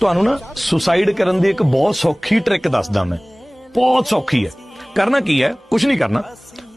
ਤੁਹਾਨੂੰ ਨਾ ਸੁਸਾਈਡ ਕਰਨ ਦੀ ਇੱਕ ਬਹੁਤ ਸੌਖੀ ਟ੍ਰਿਕ ਦੱਸਦਾ ਮੈਂ। ਬਹੁਤ ਸੌਖੀ ਹੈ। ਕਰਨਾ ਕੀ ਹੈ? ਕੁਝ ਨਹੀਂ ਕਰਨਾ।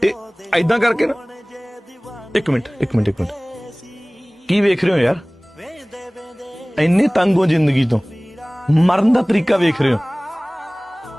ਇਹ ਐਦਾਂ ਕਰਕੇ ਨਾ, ਇੱਕ ਮਿੰਟ ਇੱਕ ਮਿੰਟ ਇੱਕ ਮਿੰਟ। ਕੀ ਵੇਖ ਰਹੇ ਹੋ ਯਾਰ? ਇੰਨੇ ਤੰਗ ਹੋ ਜ਼ਿੰਦਗੀ ਤੋਂ। ਮਰਨ ਦਾ ਤਰੀਕਾ ਵੇਖ ਰਹੇ ਹੋ।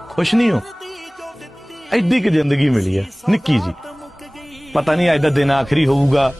ਖੁਸ਼ ਨਹੀਂ ਹੋ। ਐਡੀ ਕਿ ਜ਼ਿੰਦਗੀ ਮਿਲੀ ਹੈ। ਨਿੱਕੀ ਜੀ। ਪਤਾ ਨਹੀਂ ਅੱਜ ਦਾ ਦਿਨ ਆਖਰੀ ਹੋਊਗਾ।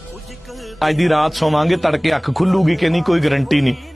ਅੱਜ ਦੀ ਰਾਤ ਸੋਵਾਂਗੇ, ਤੜਕੇ ਅੱਖ ਖੁੱਲੂਗੀ ਕਿ ਨਹੀਂ, ਕੋਈ ਗਰੰਟੀ ਨਹੀਂ।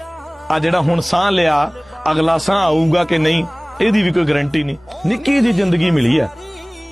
ਆ ਜਿਹੜਾ ਹੁਣ ਸਾਹ ਲਿਆ, ਅਗਲਾ ਸਾਹ ਆਊਗਾ ਕਿ ਨਹੀਂ, ਇਹਦੀ ਵੀ ਕੋਈ ਗਾਰੰਟੀ ਨਹੀਂ। ਨਿੱਕੀ ਜੀ ਜ਼ਿੰਦਗੀ ਮਿਲੀ ਹੈ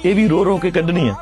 ਇਹ ਵੀ ਰੋ ਰੋ ਕੇ ਕੱਢਣੀ ਹੈ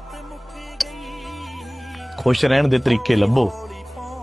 ਖੁਸ਼ ਰਹਿਣ ਦੇ ਤਰੀਕੇ ਲੱਭੋ।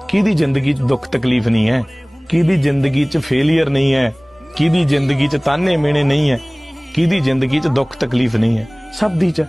ਕਿਹਦੀ ਜ਼ਿੰਦਗੀ 'ਚ ਦੁੱਖ ਤਕਲੀਫ ਨਹੀਂ ਹੈ? ਕਿਹਦੀ ਜ਼ਿੰਦਗੀ 'ਚ ਫੇਲਿਅਰ ਨਹੀਂ ਹੈ? ਕਿਹਦੀ ਜ਼ਿੰਦਗੀ 'ਚ ਤਾਨੇ ਮੇਣੇ ਨਹੀਂ ਹੈ? ਕਿਹਦੀ ਜ਼ਿੰਦਗੀ 'ਚ ਦੁੱਖ ਤਕਲੀਫ ਨਹੀਂ ਹੈ? ਸਭ ਦੀ 'ਚ।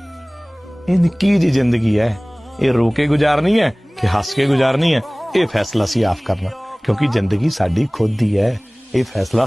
ਇਹ ਨਿੱਕੀ ਜੀ ਜ਼ਿੰਦਗੀ ਹੈ। ਇਹ ਰੋ ਕੇ ਗੁਜ਼ਾਰਨੀ ਹੈ ਕਿ ਹੱਸ ਕੇ ਗੁਜ਼ਾਰਨੀ ਹੈ। ਇਹ ਫੈਸਲਾ ਸੀ ਆਪ ਕਰਨਾ। ਕਿਉਂਕਿ ਜ਼ਿੰਦਗੀ ਸਾਡੀ ਖੁਦ ਦੀ ਹੈ। ਇਹ ਫੈਸਲਾ